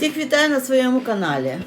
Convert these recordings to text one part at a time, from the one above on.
Всіх вітаю на своєму каналі.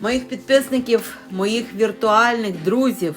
Моїх підписників, моїх віртуальних друзів.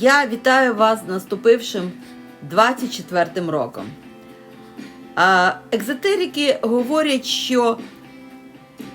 Я вітаю вас з наступившим 24-м роком. А, екзотерики говорять, що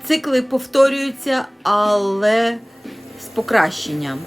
цикли повторюються, але з покращенням.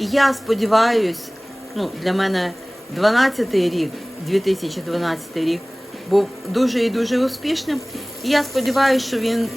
І я сподіваюсь, ну, для мене 12-й рік, 2012 рік, був дуже і дуже успішним. І я сподіваюся, що він,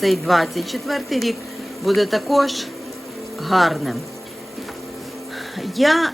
цей 24-й рік, буде також гарним. Я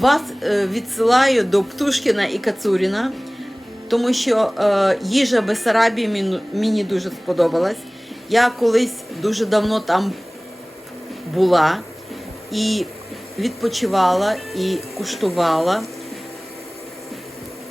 вас е, відсилаю до Птушкіна і Кацуріна, тому що е, їжа Бесарабії мені дуже сподобалась. Я колись дуже давно там була і відпочивала і куштувала.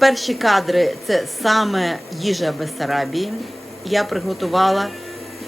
Перші кадри це саме їжа Бессарабії. Я приготувала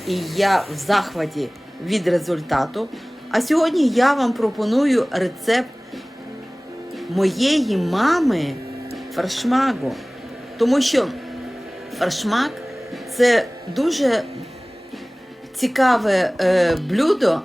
і я в захваті від результату. А сьогодні я вам пропоную рецепт моєї мами фаршмагу. Тому що фаршмак це дуже цікаве е, блюдо.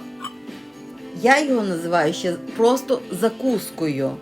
Я його називаю ще просто закускою.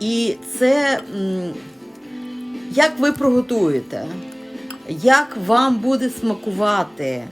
І це м, як ви приготуєте, як вам буде смакувати,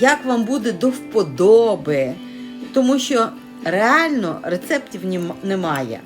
як вам буде до вподоби. Тому що реально рецептів немає.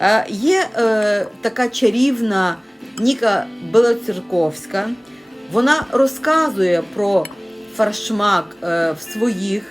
Е, Є е, така чарівна Ніка Белоцерковська. Вона розказує про фаршмак е, в своїх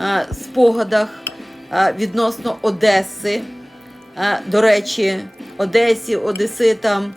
е, спогадах е, відносно Одеси. Е, До речі, Одесі, Одеситам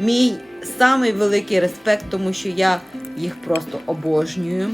мій самий великий респект, тому що я їх просто обожнюю.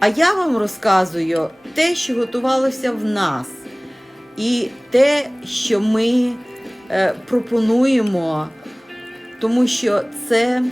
А я вам розказую те, що готувалося в нас, і те, що ми е, пропонуємо, тому що це,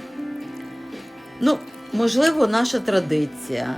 ну, можливо, наша традиція,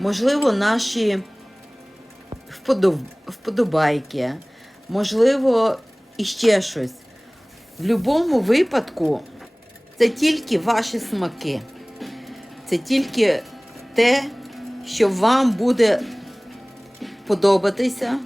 можливо, наші вподоб... вподобайки, можливо, іще щось. В будь-якому випадку це тільки ваші смаки. Це тільки те, що вам буде подобатися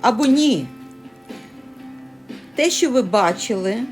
або ні. Те, що ви бачили,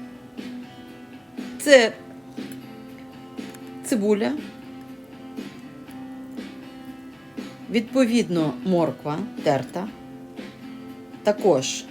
це цибуля, відповідно, морква терта. Також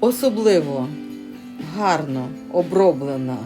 особливо гарно оброблена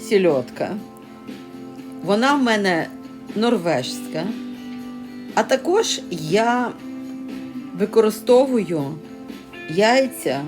сільотка. Вона в мене норвежська. А також я використовую яйця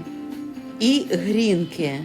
і грінки.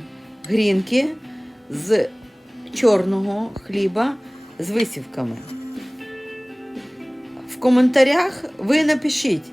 Грінки з чорного хліба з висівками. В коментарях ви напишіть,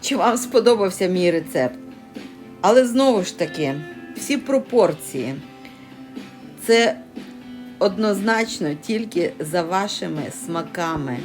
чи вам сподобався мій рецепт. Але знову ж таки, всі пропорції це однозначно тільки за вашими смаками.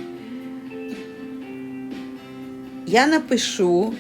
Я напишу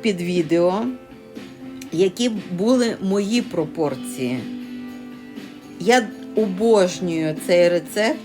під відео, які були мої пропорції. Я обожнюю цей рецепт,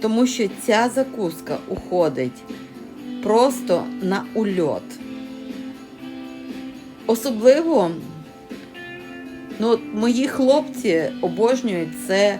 тому що ця закуска уходить просто на ульот. Особливо ну, мої хлопці обожнюють це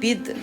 під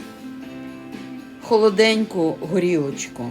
холоденьку горілочку.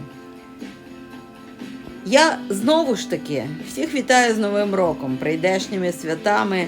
Я знову ж таки всіх вітаю з Новим роком, прийдешніми святами,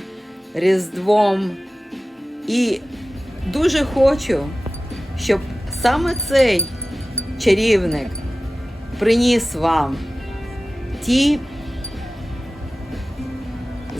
Різдвом. І дуже хочу, щоб саме цей чарівник приніс вам ті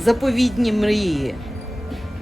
заповідні мрії,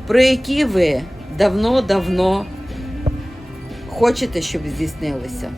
про які ви давно-давно хочете, щоб здійснилися.